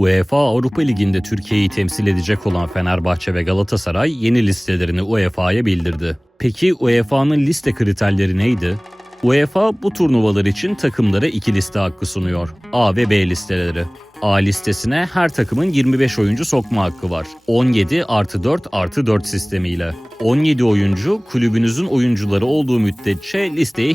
UEFA Avrupa Ligi'nde Türkiye'yi temsil edecek olan Fenerbahçe ve Galatasaray yeni listelerini UEFA'ya bildirdi. Peki UEFA'nın liste kriterleri neydi? UEFA bu turnuvalar için takımlara iki liste hakkı sunuyor. A ve B listeleri. A listesine her takımın 25 oyuncu sokma hakkı var. 17 artı 4 artı 4 sistemiyle. 17 oyuncu kulübünüzün oyuncuları olduğu müddetçe listeye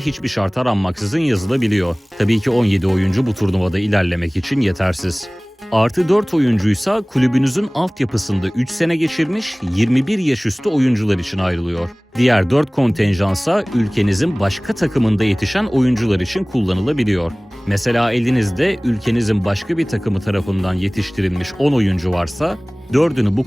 hiçbir şart aranmaksızın yazılabiliyor. Tabii ki 17 oyuncu bu turnuvada ilerlemek için yetersiz. Artı 4 oyuncuysa kulübünüzün altyapısında 3 sene geçirmiş 21 yaş üstü oyuncular için ayrılıyor. Diğer 4 kontenjansa ülkenizin başka takımında yetişen oyuncular için kullanılabiliyor. Mesela elinizde ülkenizin başka bir takımı tarafından yetiştirilmiş 10 oyuncu varsa 4'ünü bu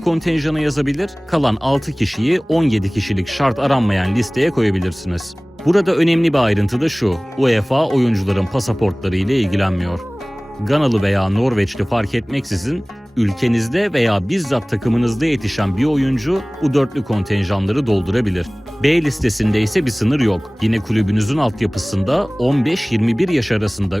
kontenjana yazabilir, kalan 6 kişiyi 17 kişilik şart aranmayan listeye koyabilirsiniz. Burada önemli bir ayrıntı da şu, UEFA oyuncuların pasaportları ile ilgilenmiyor. Ganalı veya Norveçli fark etmeksizin ülkenizde veya bizzat takımınızda yetişen bir oyuncu bu dörtlü kontenjanları doldurabilir. B listesinde ise bir sınır yok. Yine kulübünüzün altyapısında 15-21 yaş arasında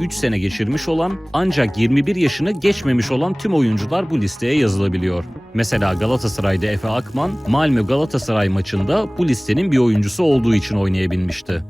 3 sene geçirmiş olan ancak 21 yaşını geçmemiş olan tüm oyuncular bu listeye yazılabiliyor. Mesela Galatasaray'da Efe Akman, Malmö Galatasaray maçında bu listenin bir oyuncusu olduğu için oynayabilmişti.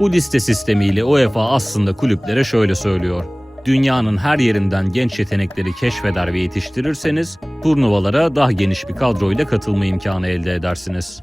Bu liste sistemiyle UEFA aslında kulüplere şöyle söylüyor. Dünyanın her yerinden genç yetenekleri keşfeder ve yetiştirirseniz turnuvalara daha geniş bir kadroyla katılma imkanı elde edersiniz.